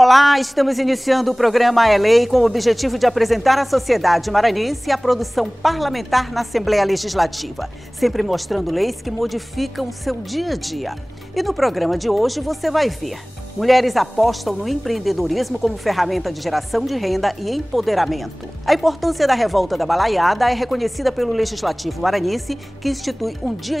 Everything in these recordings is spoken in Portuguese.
Olá, estamos iniciando o programa Elei com o objetivo de apresentar à sociedade maranhense a produção parlamentar na Assembleia Legislativa, sempre mostrando leis que modificam o seu dia a dia. E no programa de hoje você vai ver. Mulheres apostam no empreendedorismo como ferramenta de geração de renda e empoderamento. A importância da revolta da balaiada é reconhecida pelo Legislativo maranhense, que institui um dia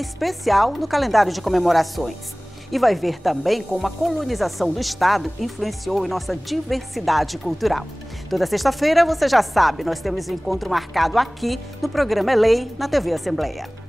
especial no calendário de comemorações. E vai ver também como a colonização do Estado influenciou em nossa diversidade cultural. Toda sexta-feira, você já sabe, nós temos um encontro marcado aqui no programa Lei na TV Assembleia.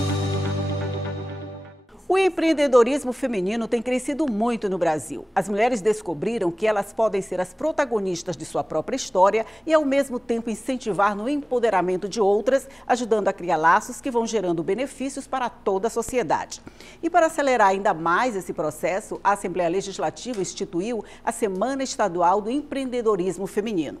O empreendedorismo feminino tem crescido muito no Brasil. As mulheres descobriram que elas podem ser as protagonistas de sua própria história e, ao mesmo tempo, incentivar no empoderamento de outras, ajudando a criar laços que vão gerando benefícios para toda a sociedade. E para acelerar ainda mais esse processo, a Assembleia Legislativa instituiu a Semana Estadual do Empreendedorismo Feminino.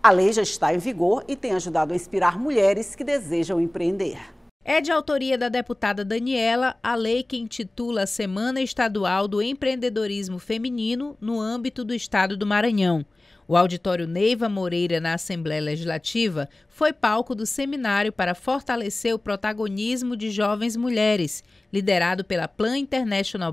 A lei já está em vigor e tem ajudado a inspirar mulheres que desejam empreender. É de autoria da deputada Daniela a lei que intitula a Semana Estadual do Empreendedorismo Feminino no âmbito do Estado do Maranhão. O auditório Neiva Moreira, na Assembleia Legislativa, foi palco do seminário para fortalecer o protagonismo de jovens mulheres, liderado pela Plan International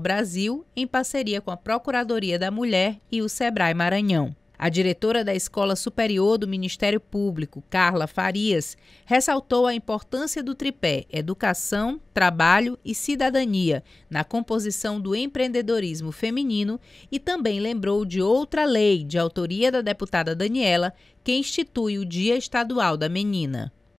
Brasil, em parceria com a Procuradoria da Mulher e o Sebrae Maranhão. A diretora da Escola Superior do Ministério Público, Carla Farias, ressaltou a importância do tripé Educação, Trabalho e Cidadania na composição do empreendedorismo feminino e também lembrou de outra lei de autoria da deputada Daniela, que institui o Dia Estadual da Menina.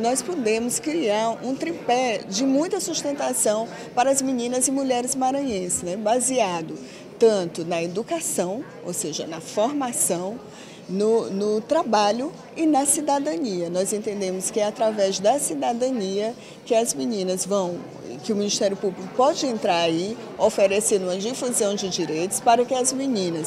Nós podemos criar um tripé de muita sustentação para as meninas e mulheres maranhenses, né? baseado tanto na educação, ou seja, na formação, no, no, trabalho e na cidadania. Nós entendemos que é através da cidadania que as meninas vão, que o Ministério Público pode entrar aí, oferecendo uma difusão de direitos para que as meninas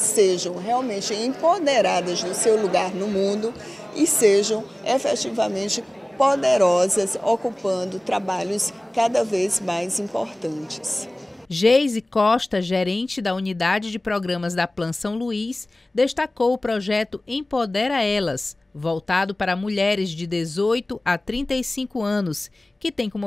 sejam realmente empoderadas do seu lugar no mundo e sejam efetivamente poderosas, ocupando trabalhos cada vez mais importantes. Geise Costa, gerente da unidade de programas da Plan São Luís, destacou o projeto Empodera Elas, voltado para mulheres de 18 a 35 anos, que tem como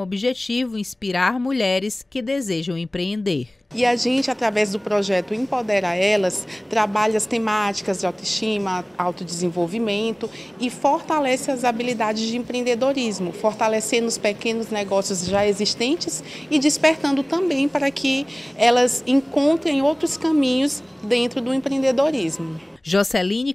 objetivo inspirar mulheres que desejam empreender. E a gente, através do projeto Empodera Elas, trabalha as temáticas de autoestima, autodesenvolvimento e fortalece as habilidades de empreendedorismo, fortalecendo os pequenos negócios já existentes e despertando também para que elas encontrem outros caminhos dentro do empreendedorismo. Joceline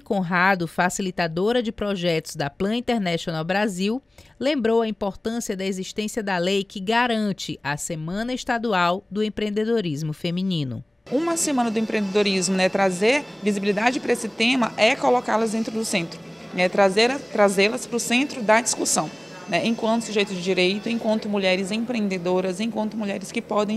Conrado, facilitadora de projetos da Plan International Brasil, lembrou a importância da existência da lei que garante a Semana Estadual do Empreendedorismo Feminino. Uma semana do empreendedorismo, né, trazer visibilidade para esse tema é colocá-las dentro do centro, né, trazer trazê-las para o centro da discussão né, enquanto sujeitos de direito, enquanto mulheres empreendedoras, enquanto mulheres que podem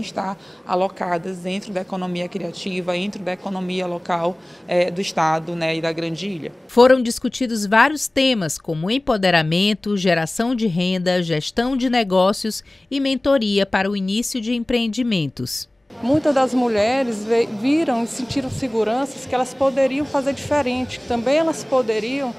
estar alocadas dentro da economia criativa, dentro da economia local é, do Estado né, e da Grande Ilha. Foram discutidos vários temas, como empoderamento, geração de renda, gestão de negócios e mentoria para o início de empreendimentos. Muitas das mulheres viram e sentiram seguranças que elas poderiam fazer diferente, que também elas poderiam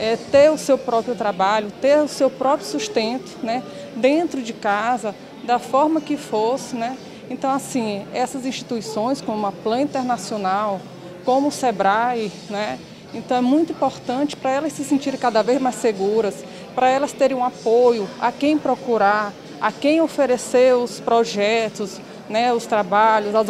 é, ter o seu próprio trabalho, ter o seu próprio sustento, né, dentro de casa, da forma que fosse, né. Então, assim, essas instituições como a Plan Internacional, como o SEBRAE, né, então é muito importante para elas se sentirem cada vez mais seguras, para elas terem um apoio a quem procurar, a quem oferecer os projetos, né, os trabalhos, as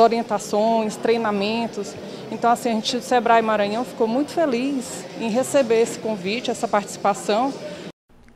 orientações, treinamentos. Então, assim, a gente do Sebrae Maranhão ficou muito feliz em receber esse convite, essa participação.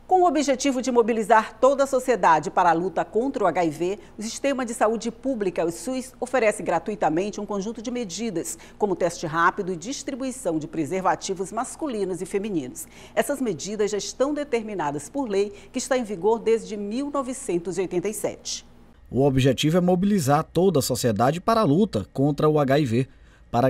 Com o objetivo de mobilizar toda a sociedade para a luta contra o HIV, o Sistema de Saúde Pública, o SUS, oferece gratuitamente um conjunto de medidas, como teste rápido e distribuição de preservativos masculinos e femininos. Essas medidas já estão determinadas por lei, que está em vigor desde 1987. O objetivo é mobilizar toda a sociedade para a luta contra o HIV. Para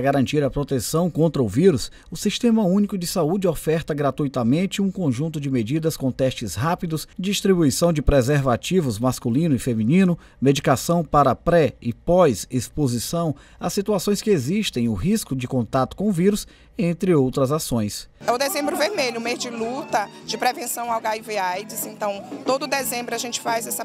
garantir a proteção contra o vírus, o Sistema Único de Saúde oferta gratuitamente um conjunto de medidas com testes rápidos, distribuição de preservativos masculino e feminino, medicação para pré e pós-exposição a situações que existem o risco de contato com o vírus, entre outras ações. É o Dezembro Vermelho, mês de luta de prevenção ao HIV/AIDS. Então, todo dezembro a gente faz essa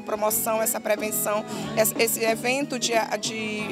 promoção, essa prevenção, esse evento de, de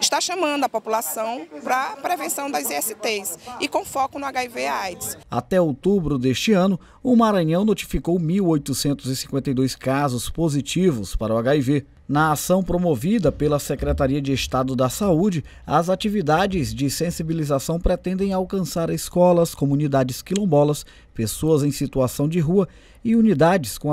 está chamando a população para a prevenção das ISTs e com foco no HIV/AIDS. Até outubro deste ano, o Maranhão notificou 1.852 casos positivos para o HIV. Na ação promovida pela Secretaria de Estado da Saúde, as atividades de sensibilização pretendem alcançar escolas, comunidades quilombolas, pessoas em situação de rua e unidades com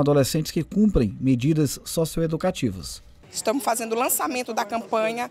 adolescentes que cumprem medidas socioeducativas. Estamos fazendo o lançamento da campanha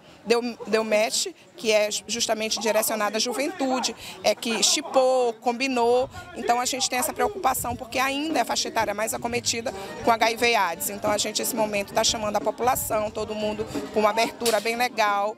Match, que é justamente direcionada à juventude, é que estipou, combinou. Então a gente tem essa preocupação, porque ainda é a faixa etária mais acometida com HIV AIDS. Então a gente, nesse momento, está chamando a população, todo mundo com uma abertura bem legal.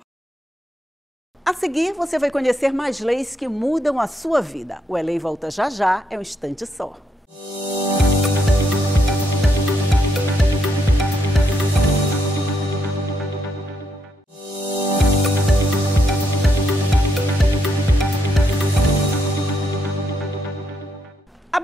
A seguir, você vai conhecer mais leis que mudam a sua vida. O Elei volta já já, é um instante só. A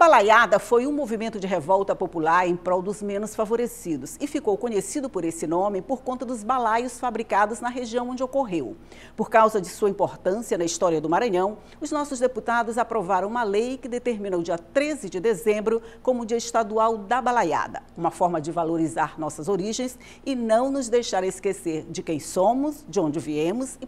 balaiada foi um movimento de revolta popular em prol dos menos favorecidos e ficou conhecido por esse nome por conta dos balaios fabricados na região onde ocorreu. Por causa de sua importância na história do Maranhão, os nossos deputados aprovaram uma lei que determina o dia 13 de dezembro como Dia Estadual da Balaiada, uma forma de valorizar nossas origens e não nos deixar esquecer de quem somos, de onde viemos e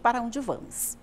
para onde vamos.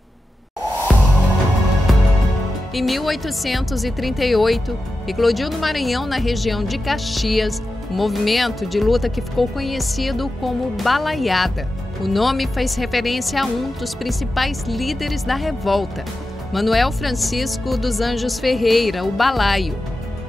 Em 1838, eclodiu no Maranhão, na região de Caxias, um movimento de luta que ficou conhecido como Balaiada. O nome faz referência a um dos principais líderes da revolta, Manuel Francisco dos Anjos Ferreira, o Balaio.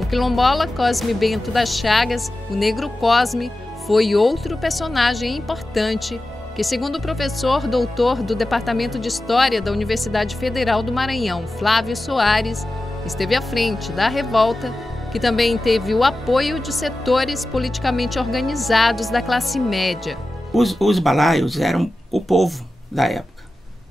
O quilombola Cosme Bento das Chagas, o Negro Cosme, foi outro personagem importante que, segundo o professor doutor do Departamento de História da Universidade Federal do Maranhão, Flávio Soares, esteve à frente da revolta, que também teve o apoio de setores politicamente organizados da classe média. Os, os balaios eram o povo da época,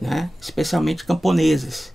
né? especialmente camponeses.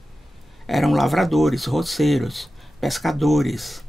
Eram lavradores, roceiros, pescadores.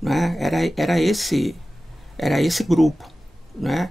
Né? Era, era, esse, era esse grupo. Né?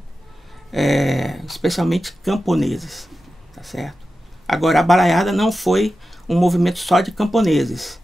É, especialmente camponeses, tá certo? Agora, a balaiada não foi um movimento só de camponeses.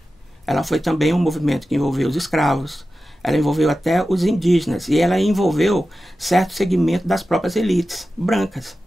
Ela foi também um movimento que envolveu os escravos, ela envolveu até os indígenas e ela envolveu certo segmento das próprias elites brancas,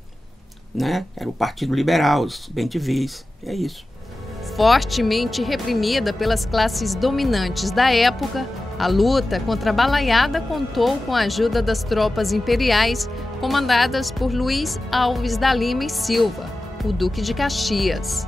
né? Era o Partido Liberal, os bentivis, é isso. Fortemente reprimida pelas classes dominantes da época, a luta contra a balaiada contou com a ajuda das tropas imperiais comandadas por Luiz Alves da Lima e Silva, o Duque de Caxias.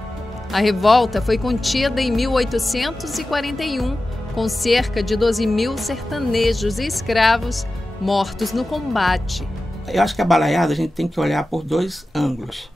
A revolta foi contida em 1841, com cerca de 12 mil sertanejos e escravos mortos no combate. Eu acho que a balaiada a gente tem que olhar por dois ângulos.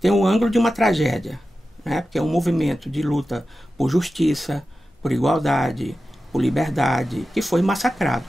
Tem o ângulo de uma tragédia, né? porque é um movimento de luta por justiça, por igualdade, por liberdade, que foi massacrado,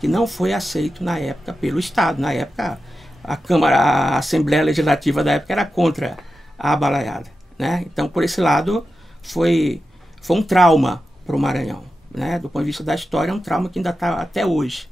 que não foi aceito na época pelo Estado. Na época, a Câmara, a Assembleia Legislativa da época era contra a balaiada. Né? Então, por esse lado, foi, foi um trauma para o Maranhão. Né? Do ponto de vista da história, é um trauma que ainda está até hoje.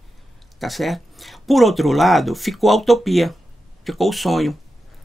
Tá certo? Por outro lado, ficou a utopia, ficou o sonho.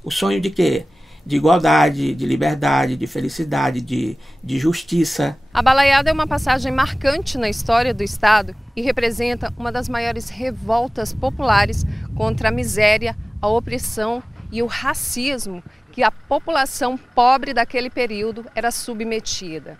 O sonho de quê? De igualdade, de liberdade, de felicidade, de, de justiça. A balaiada é uma passagem marcante na história do Estado e representa uma das maiores revoltas populares contra a miséria, a opressão e o racismo que a população pobre daquele período era submetida.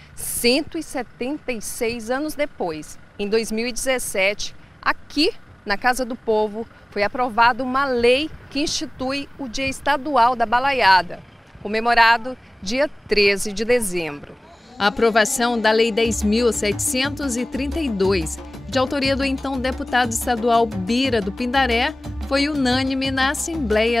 176 anos depois, em 2017, aqui na Casa do Povo, foi aprovada uma lei que institui o Dia Estadual da Balaiada, comemorado dia 13 de dezembro. A aprovação da Lei 10.732, de autoria do então deputado estadual Bira do Pindaré, foi unânime na Assembleia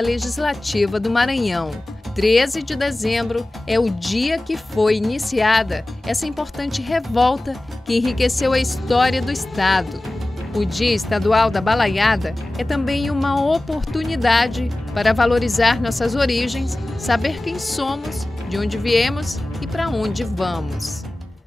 Legislativa do Maranhão. 13 de dezembro é o dia que foi iniciada essa importante revolta que enriqueceu a história do Estado. O Dia Estadual da Balaiada é também uma oportunidade para valorizar nossas origens, saber quem somos, de onde viemos e para onde vamos.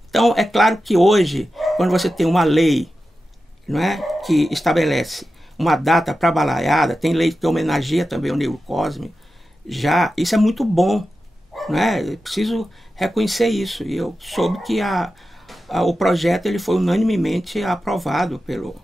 Então, é claro que hoje, quando você tem uma lei não é, que estabelece uma data para balaiada, tem lei que homenageia também o Negro Cosme, já isso é muito bom, né? Eu preciso reconhecer isso. E eu soube que a, a, o projeto ele foi unanimemente aprovado pelo,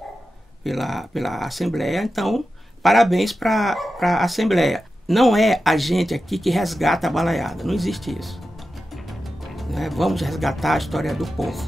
pela, pela Assembleia. Então, parabéns para a Assembleia. Não é a gente aqui que resgata a balaiada, não existe isso. Né? Vamos resgatar a história do povo.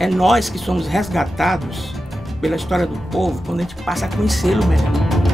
É nós que somos resgatados pela história do povo quando a gente passa a conhecê-lo melhor.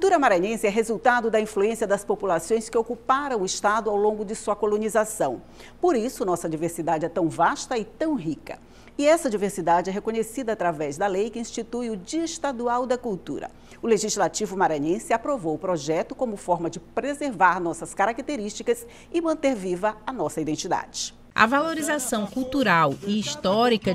Cultura maranhense é resultado da influência das populações que ocuparam o Estado ao longo de sua colonização. Por isso, nossa diversidade é tão vasta e tão rica. E essa diversidade é reconhecida através da lei que institui o Dia Estadual da Cultura. O Legislativo Maranhense aprovou o projeto como forma de preservar nossas características e manter viva a nossa identidade. A valorização cultural e histórica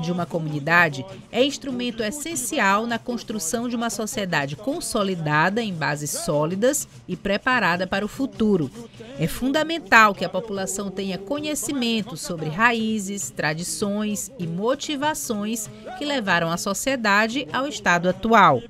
de uma comunidade é instrumento essencial na construção de uma sociedade consolidada em bases sólidas e preparada para o futuro. É fundamental que a população tenha conhecimento sobre raízes, tradições e motivações que levaram a sociedade ao estado atual.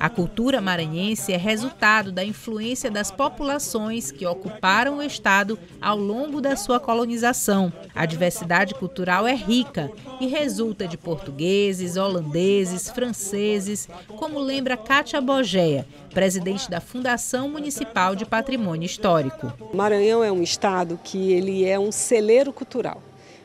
A cultura maranhense é resultado da influência das populações que ocuparam o estado ao longo da sua colonização. A diversidade cultural é rica e resulta de portugueses, holandeses, franceses, como lembra Kátia Bogéia, presidente da Fundação Municipal de Patrimônio Histórico. Maranhão é um estado que ele é um celeiro cultural.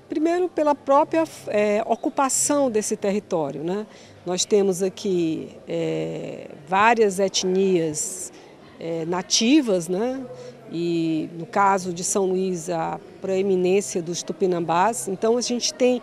Primeiro, pela própria é, ocupação desse território. Né? Nós temos aqui é, várias etnias é, nativas, né? e no caso de São Luís, a proeminência dos tupinambás. Então, a gente tem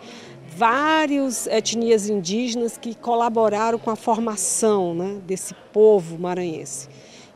várias etnias indígenas que colaboraram com a formação né, desse povo maranhense.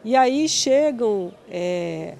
E aí chegam é,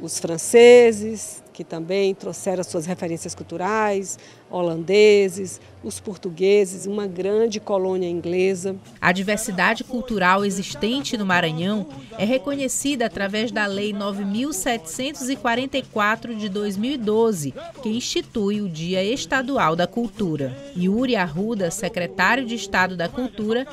os franceses, que também trouxeram suas referências culturais, holandeses, os portugueses, uma grande colônia inglesa. A diversidade cultural existente no Maranhão é reconhecida através da Lei 9744 de 2012, que institui o Dia Estadual da Cultura. Yuri Arruda, secretário de Estado da Cultura,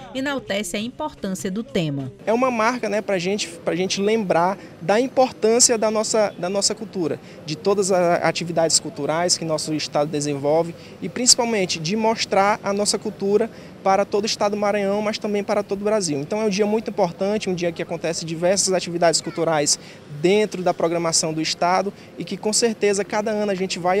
enaltece a importância do tema. É uma marca né, para gente, a gente lembrar da importância da nossa, da nossa cultura, de todas as atividades culturais que nosso Estado desenvolve e principalmente de mostrar a nossa cultura para todo o estado do Maranhão, mas também para todo o Brasil. Então é um dia muito importante, um dia que acontece diversas atividades culturais dentro da programação do estado e que com certeza cada ano a gente vai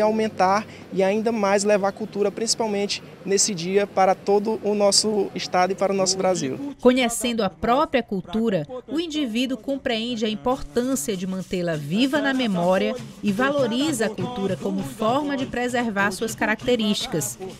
aumentar e ainda mais levar cultura, principalmente nesse dia, para todo o nosso estado e para o nosso Brasil. Conhecendo a própria cultura, o indivíduo compreende a importância de mantê-la viva na memória e valoriza a cultura como forma de preservar suas características.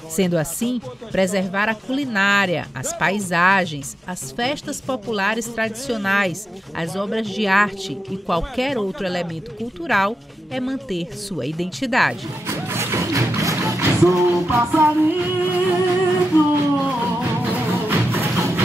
Sendo assim, preservar a culinária as paisagens, as festas populares tradicionais, as obras de arte e qualquer outro elemento cultural é manter sua identidade. Sou passarinho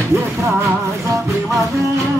que traz a primavera,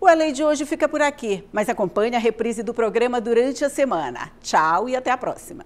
o Elei de hoje fica por aqui, mas acompanhe a reprise do programa durante a semana. Tchau e até a próxima.